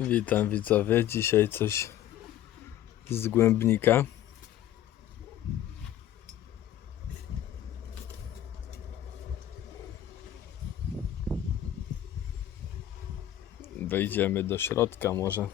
Witam widzowie. Dzisiaj coś z głębnika. Wejdziemy do środka może.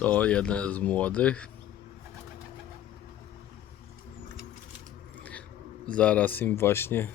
To jeden z młodych. Zaraz im właśnie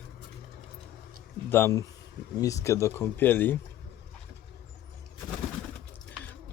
dam miskę do kąpieli.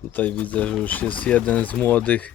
Tutaj widzę, że już jest jeden z młodych.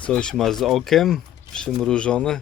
Coś ma z okiem przymrużone.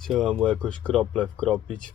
Trzeba mu jakąś kroplę wkropić.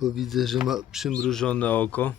Bo widzę, że ma przymrużone oko.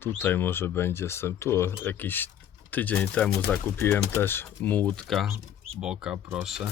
Tutaj może będzie sem. Tu jakiś tydzień temu zakupiłem też młódka boka, proszę.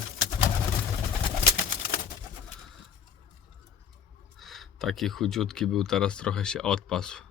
Taki chudziutki był, teraz trochę się odpasł.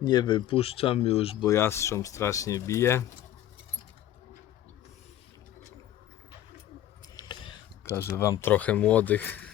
Nie wypuszczam już, bo jastrząb strasznie bije. Pokażę wam trochę młodych.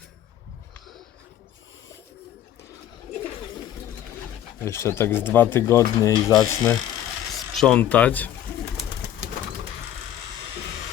Jeszcze tak z dwa tygodnie i zacznę sprzątać.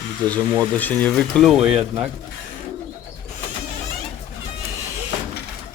Widzę, że młode się nie wykluły jednak.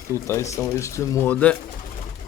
Tutaj są jeszcze młode.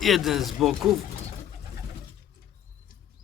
Jeden z boków.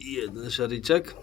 Jeden szariczek.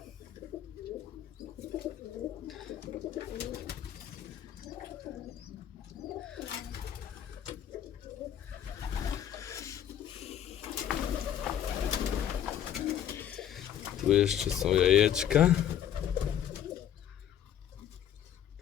Tu jeszcze są jajeczka.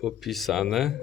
Popisane.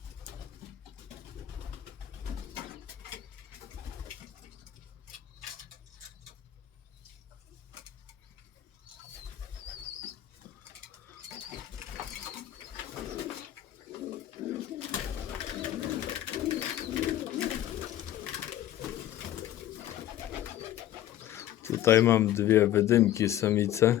Tutaj mam dwie wydymki samice.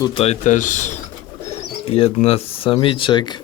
Tutaj też jedna z samiczek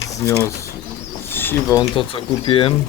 z siwą, to co kupiłem.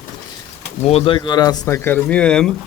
Młodego raz nakarmiłem,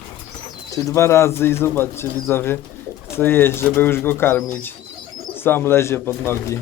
czy dwa razy i zobaczcie widzowie, chce jeść, żeby już go karmić. Sam lezie pod nogi.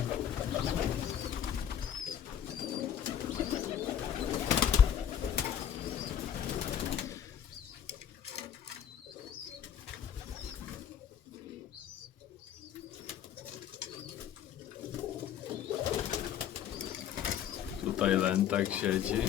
tutaj lentak siedzi.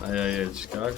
Na jajeczkach.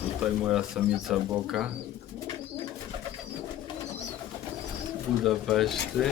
Tutaj moja samica boka. Budapeszty.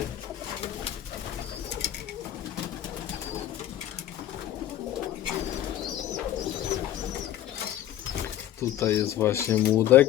Tutaj jest właśnie młodek.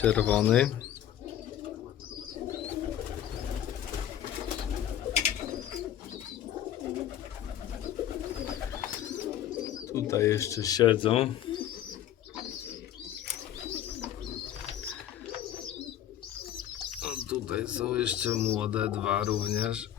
Czerwony. Tutaj jeszcze siedzą. A tutaj są jeszcze młode dwa również.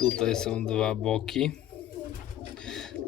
Tutaj są dwa boki.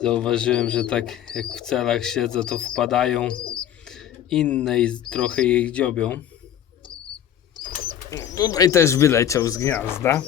Zauważyłem, że tak jak w celach siedzę, to wpadają inne i trochę ich dziobią. Tutaj też wyleciał z gniazda.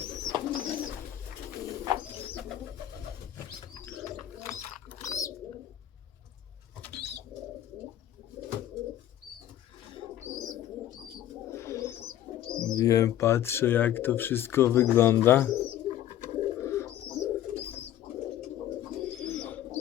Patrzę jak to wszystko wygląda.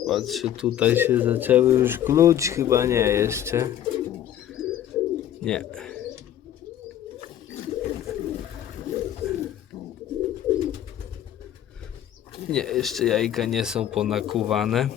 Patrzę, tutaj się zaczęły już kluć, chyba nie jeszcze. Nie. Nie, jeszcze jajka nie są ponakuwane.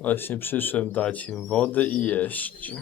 Właśnie przyszłem dać im wody i jeść.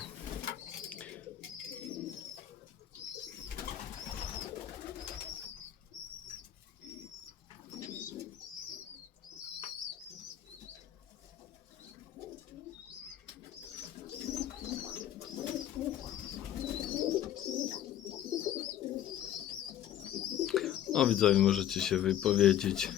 No widzowie, możecie się wypowiedzieć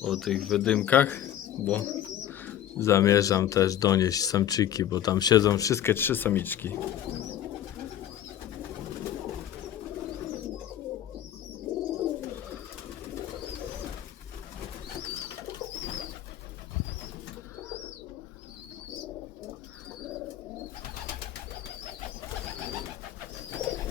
o tych wydymkach, bo zamierzam też donieść samczyki, bo tam siedzą wszystkie trzy samiczki.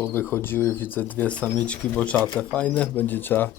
Powychodziły, widzę dwie samiczki boczate, fajne. Będzie trzeba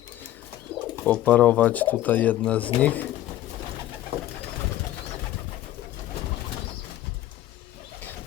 poparować tutaj jedna z nich.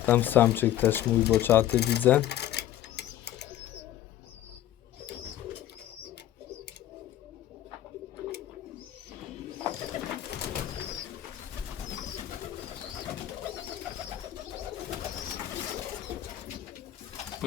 Tam samczyk też mój boczaty widzę.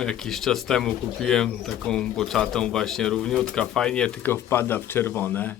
Jakiś czas temu kupiłem taką boczatą właśnie równiutka, fajnie, tylko wpada w czerwone.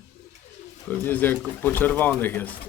Pewnie z jak po czerwonych jest.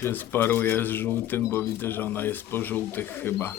Się sparuje z żółtym, bo widzę, że ona jest po żółtych chyba.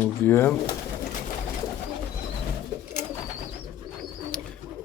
Mówiłem.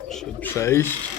Muszę przejść.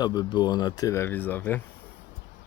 To by było na tyle widzowie.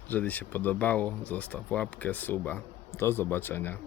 Jeżeli się podobało, zostaw łapkę, suba. Do zobaczenia.